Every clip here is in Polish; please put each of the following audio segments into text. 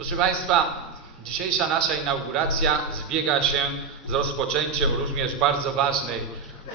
Proszę Państwa, dzisiejsza nasza inauguracja zbiega się z rozpoczęciem również bardzo ważnej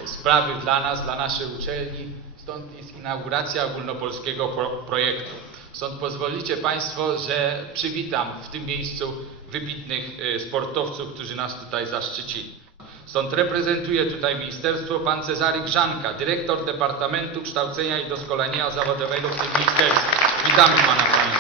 sprawy dla nas, dla naszej uczelni. Stąd jest inauguracja ogólnopolskiego pro projektu. Stąd pozwolicie Państwo, że przywitam w tym miejscu wybitnych e, sportowców, którzy nas tutaj zaszczycili. Stąd reprezentuje tutaj ministerstwo pan Cezary Grzanka, dyrektor Departamentu Kształcenia i Doskonalenia Zawodowego w tym ministerstwie. Witamy pana, panie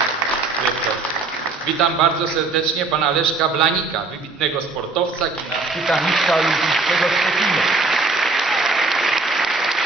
dyrektorze. Witam bardzo serdecznie pana Leszka Blanika, wybitnego sportowca, gimnastyka, mistrza olimpijskiego z Pekinu,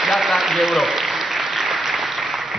świata i Europy.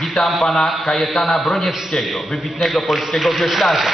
Witam pana Kajetana Broniewskiego, wybitnego polskiego wioślarza,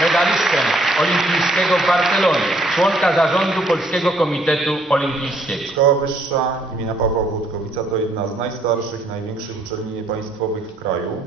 medalistę olimpijskiego w Barcelonie, członka zarządu Polskiego Komitetu Olimpijskiego. Szkoła Wyższa imienia Pawła Włodkowica to jedna z najstarszych największych uczelni niepaństwowych w kraju.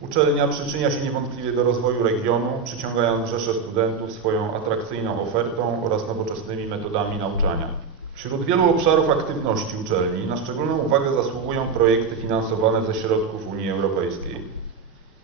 Uczelnia przyczynia się niewątpliwie do rozwoju regionu, przyciągając rzesze studentów swoją atrakcyjną ofertą oraz nowoczesnymi metodami nauczania. Wśród wielu obszarów aktywności uczelni na szczególną uwagę zasługują projekty finansowane ze środków Unii Europejskiej.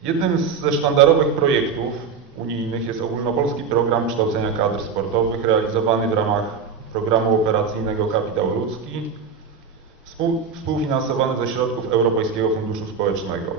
Jednym ze sztandarowych projektów unijnych jest ogólnopolski program kształcenia kadr sportowych realizowany w ramach programu operacyjnego Kapitał Ludzki, współ- współfinansowany ze środków Europejskiego Funduszu Społecznego.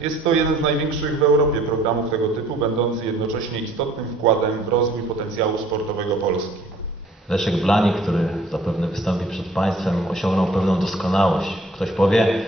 Jest to jeden z największych w Europie programów tego typu, będący jednocześnie istotnym wkładem w rozwój potencjału sportowego Polski. Leszek Blanik, który zapewne wystąpi przed Państwem, osiągnął pewną doskonałość. Ktoś powie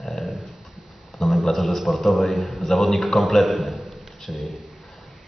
e, w nomenklaturze sportowej zawodnik kompletny, czyli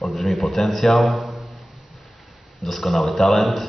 olbrzymi potencjał, doskonały talent,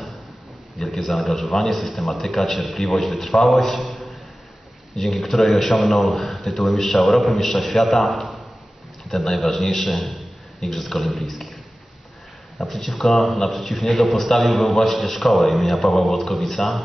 wielkie zaangażowanie, systematyka, cierpliwość, wytrwałość, dzięki której osiągnął tytuły mistrza Europy, mistrza świata, ten najważniejszy Igrzysk Olimpijskich. Naprzeciwko, naprzeciw niego postawiłbym właśnie szkołę imienia Pawła Włodkowica.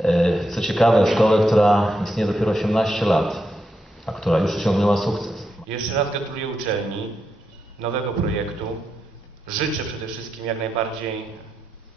E, Co ciekawe, szkołę, która istnieje dopiero 18 lat, a która już osiągnęła sukces. Jeszcze raz gratuluję uczelni nowego projektu. Życzę przede wszystkim jak najbardziej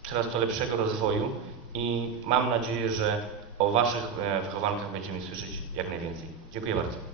coraz to lepszego rozwoju i mam nadzieję, że o Waszych e, wychowankach będziemy słyszeć jak najwięcej. Dziękuję bardzo.